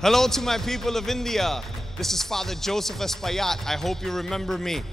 Hello to my people of India. This is Father Joseph Espaillat. I hope you remember me.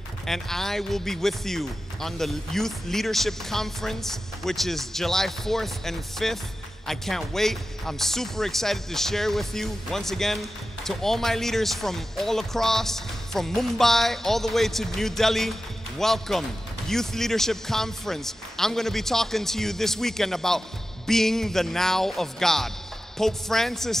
And I will be with you on the Youth Leadership Conference, which is July 4th and 5th. I can't wait. I'm super excited to share with you once again to all my leaders from all across, from Mumbai all the way to New Delhi. Welcome, Youth Leadership Conference. I'm going to be talking to you this weekend about being the now of God. Pope Francis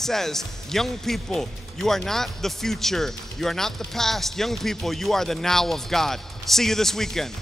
says, Young people, you are not the future, you are not the past. Young people, you are the now of God. See you this weekend.